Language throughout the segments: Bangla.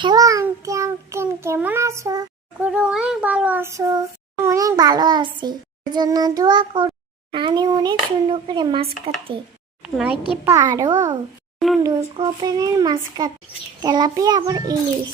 হ্যালো, আন্টি, আঙ্কেল, কেমন আছো? করো অনেক ভালো আছো। অনেক ভালো আছি। জন্য দোয়া কর। আমি অনেক সুন্দর করে মাছ কাটি তোমরা কি পারো? কোপেনের মাছ কাটি তেলাপিয়া আবার ইলিশ।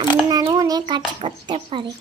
আমি নানু অনেক কাজ করতে পারি।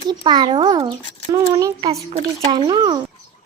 কি পারো? আমি অনেক কাজ করি, জানো?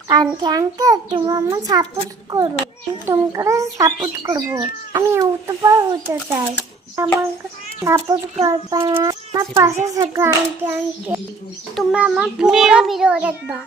আন্টি, আঙ্কেল, তুমি আমার সাপোর্ট করো। তোমাকে সাপোর্ট করব। আমি ইউটিউবার হতে চাই। আমার সাপোর্ট করবে না। আমার পাশে থাকো তোমরা আমার পুরো ভিডিও দেখবা।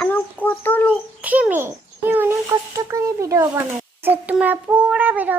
আমি কত লক্ষ্মী মেয়ে। আমি অনেক কষ্ট করে ভিডিও বানাই। তো তোমরা পুরো ভিডিও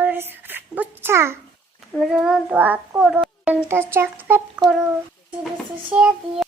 বুঝছা? আমার জন্য দোয়া করো চ্যানেলটা সাবস্ক্রাইব করো বেশি শেয়ার দিও।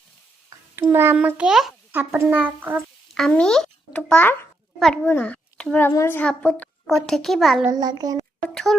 তোমরা আমাকে সাপোর্ট না করো আমি তোমার পারব না। তোমরা আমার সাপোর্ট করতে কি ভালো লাগে না?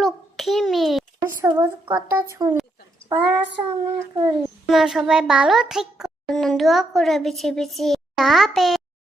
লক্ষ্মী মেয়ে। সবার কথা শুনি পড়াশোনা করি। সবাই ভালো থাকি। দোয়া করে বেছে বেছে।